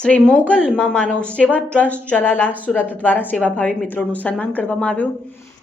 શ્રી મોગલમાં માનવ સેવા ટ્રસ્ટ ચલાલા સુરત દ્વારા સેવાભાવી મિત્રોનું સન્માન કરવામાં આવ્યું.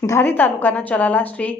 ધારી તાલુકાના ચલાલા શ્રી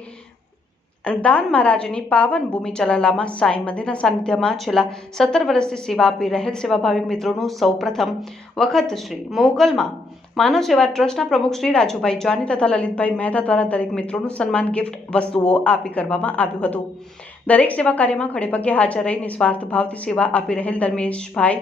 દાન મહારાજની પાવન ભૂમિ ચલાલામાં સાંઈ મંદિરના સાનિધ્યમાં છેલ્લા સત્તર વર્ષથી સેવા આપી રહેલ સેવાભાવી મિત્રોનું સૌપ્રથમ વખત શ્રી મોગલમાં માનવ સેવા ટ્રસ્ટના પ્રમુખ શ્રી રાજુભાઈ જાની તથા લલિતભાઈ મહેતા દ્વારા દરેક મિત્રોનું સન્માન ગિફ્ટ વસ્તુઓ આપી કરવામાં આવ્યું હતું. દરેક સેવા કાર્યમાં ખડેપગે હાજર રહી નિસ્વાર્થ ભાવથી સેવા આપી રહેલ ધર્મેશભાઈ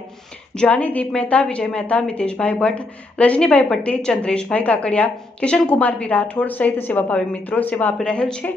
જાની, દીપ મહેતા, વિજય મહેતા, મિતેશભાઈ ભટ્ટ, રજનીભાઈ ભટ્ટી, ચંદ્રેશભાઈ કાકડિયા, કિશનકુમાર બી રાઠોડ સહિત સેવાભાવી મિત્રો સેવા આપી રહેલ છે.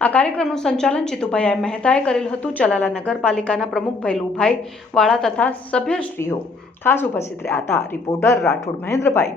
આ કાર્યક્રમનું સંચાલન જીતુભાઈ આઈ મહેતાએ કરેલ હતું. ચલાલા નગરપાલિકાના પ્રમુખ ભૈલુભાઈ વાળા તથા સભ્યશ્રીઓ. ખાસ ઉપસ્થિત રહ્યા હતા. રિપોર્ટર રાઠોડ મહેન્દ્રભાઈ.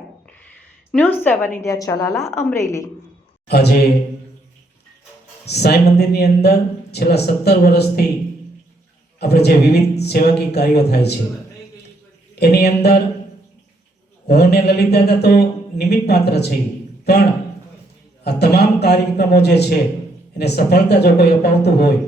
ન્યૂઝ સેવન ઇન્ડિયા ચલાલા અમરેલી. આજે સાંઈ મંદિરની અંદર છેલ્લા સત્તર વર્ષથી આપણે જે વિવિધ સેવાકીય કાર્યો થાય છે, એની અંદર હું ને લલિતા તો નિમિત્ત પાત્ર છે પણ આ તમામ કાર્યક્રમો જે છે એને સફળતા જો કોઈ અપાવતું હોય,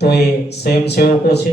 તો એ સ્વયંસેવકો છે.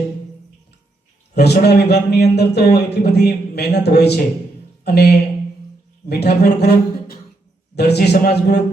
રસોડા વિભાગની અંદર તો એટલી બધી મહેનત હોય છે. અને મીઠાપુર ગ્રુપ દરજી સમાજ ગ્રુપ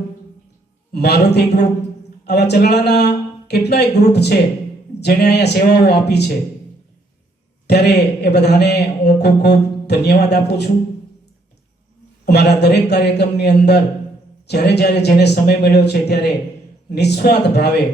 મારુતિ ગ્રુપ આવા ચલાણાના કેટલાય ગ્રુપ છે, જેણે અહીંયા સેવાઓ આપી છે. ત્યારે એ બધાને હું ખૂબ ખૂબ ધન્યવાદ આપું છું. અમારા દરેક કાર્યક્રમની અંદર જ્યારે જ્યારે જેને સમય મળ્યો છે, ત્યારે નિસ્વાર્થ ભાવે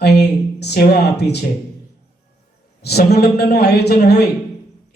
અહીં સેવા આપી છે. સમૂહ લગ્નનું આયોજન હોય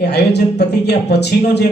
એ આયોજન પતી ગયા પછીનો જે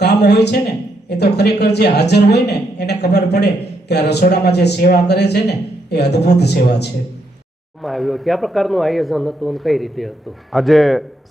કામ હોય છે ને એ તો ખરેખર જે હાજર હોય ને એને ખબર પડે કે આ રસોડામાં જે સેવા કરે છે ને એ અદ્ભુત સેવા છે. આવ્યો. કયા પ્રકારનું આયોજન હતું અને કઈ રીતે હતું? આજે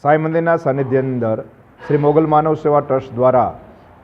સાંઈ મંદિરના સાનિધ્યની અંદર શ્રી મોગલ માનવ સેવા ટ્રસ્ટ દ્વારા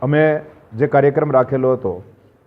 અમે જે કાર્યક્રમ રાખેલો હતો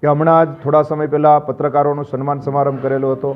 કે હમણાં જ થોડા સમય પહેલાં પત્રકારોનું સન્માન સમારંભ કરેલો હતો.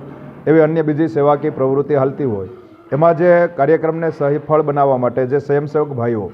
એવી અન્ય બીજી સેવાકીય પ્રવૃત્તિ હાલતી હોય. એમાં જે કાર્યક્રમને સફળ બનાવવા માટે જે સ્વયંસેવક ભાઈઓ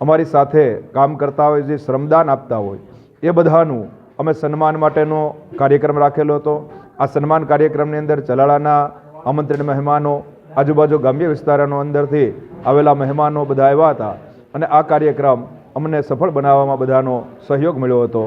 અમારી સાથે કામ કરતા હોય, જે શ્રમદાન આપતા હોય, એ બધાનું અમે સન્માન માટેનો કાર્યક્રમ રાખેલો હતો. આ સન્માન કાર્યક્રમની અંદર ચલાળાના આમંત્રિત મહેમાનો, આજુબાજુ ગ્રામ્ય વિસ્તારોનો અંદરથી આવેલા મહેમાનો બધા આવ્યા હતા. અને આ કાર્યક્રમ અમને સફળ બનાવવામાં બધાનો સહયોગ મળ્યો હતો.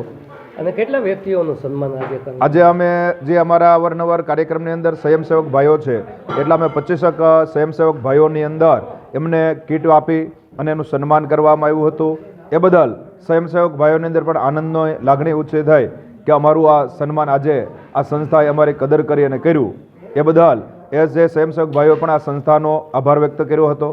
અને કેટલા વ્યક્તિઓનું સન્માન આજે આજે અમે જે અમારા અવારનવાર કાર્યક્રમની અંદર સ્વયંસેવક ભાઈઓ છે એટલા અમે પચીસક સ્વયંસેવક ભાઈઓની અંદર એમને કીટ આપી અને એનું સન્માન કરવામાં આવ્યું હતું. એ બદલ સ્વયંસેવક ભાઈઓની અંદર પણ આનંદનો લાગણી ઉછે થઈ કે અમારું આ સન્માન આજે આ સંસ્થાએ અમારી કદર કરી અને કર્યું. એ બદલ એ જે સ્વયંસેવક ભાઈઓ પણ આ સંસ્થાનો આભાર વ્યક્ત કર્યો હતો.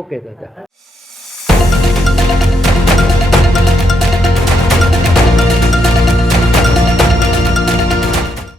ઓકે દાદા.